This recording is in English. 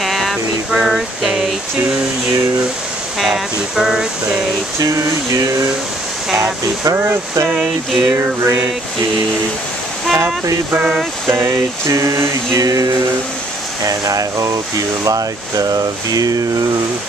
Happy birthday to you. Happy birthday to you. Happy birthday, dear Ricky. Happy birthday to you. And I hope you like the view.